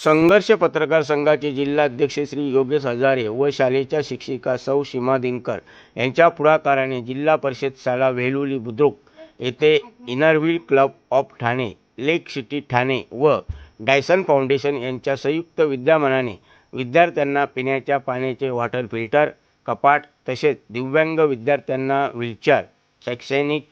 संघर्ष पत्रकार संघाचे जिल्हाध्यक्ष श्री योगेश हजारे व शाळेच्या शिक्षिका सौ सीमा दिनकर यांच्या पुढाकाराने जिल्हा परिषद शाळा वेलुली बुद्रुक येथे Inner Wheel club of Thane lake city Thane व डायसन फाउंडेशन यांच्या संयुक्त विद्यमानाने विद्यार्थ्यांना पिण्याच्या पाण्याचे वॉटर फिल्टर कपाट तसेच दिव्यांग विद्यार्थ्यांना व्हीलचेअर शैक्षणिक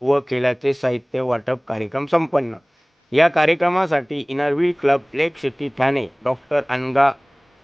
व खेळाचे साहित्य वाटप कार्यक्रम संपन्न या कार्यक्रमासाठी Inner Wheel club lake city Thane doctor Anaga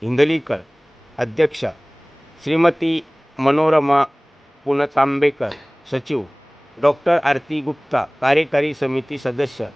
Hindalikar अध्यक्षा श्रीमती मनोरमा पुणतांबेकर सचिव डॉक्टर आरती गुप्ता कार्यकारी समिती सदस्य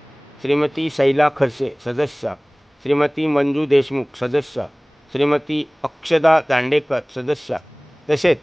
श्रीमती शैला खरसे सदस्य श्रीमती मंजू देशमुख सदस्य श्रीमती अक्षदा दांडेकर सदस्य तसेच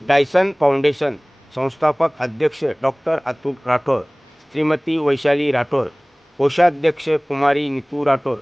डायसन फाउंडेशन संस्थापक अध्यक्ष डॉक्टर अतुल राठोड श्रीमती वैशाली राठोड कोषाध्यक्ष कुमारी नितू राठोड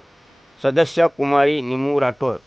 सदस्य कुमारी निमू राठोड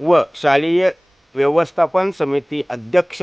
व शालेय व्यवस्थापन समिती अध्यक्ष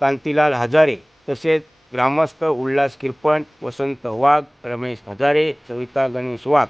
कांतीलाल हजारे तसेच ग्रामस्थ उल्हास किरपण वसंत वाघ रमेश हजारे सविता गणेश वाघ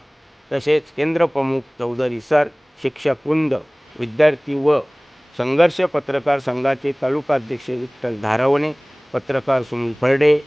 तसेच केंद्रप्रमुख चौधरी सर शिक्षकवृंद विद्यार्थी व संघर्ष पत्रकार संघाचे तालुकाध्यक्ष विठ्ठल धारवणे पत्रकार सुनील फरडे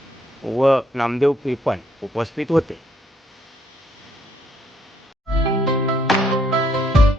व नामदेव पिरपण उपस्थित होते.